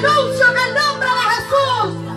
Renuncio en el nombre de Jesús.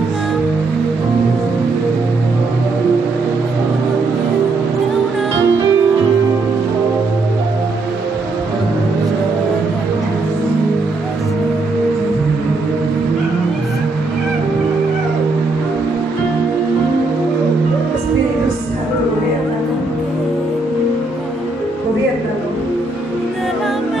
Nana.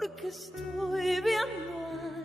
porque estoy viendo al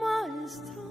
maestro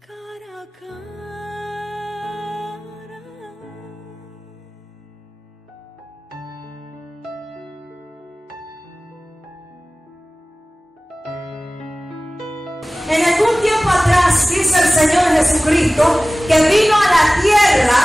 cara a cara. En algún tiempo atrás dice el Señor Jesucristo que vino a la tierra,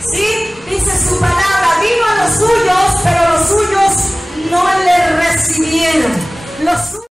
¿sí? Dice su palabra, vino a los suyos, pero los suyos no le Los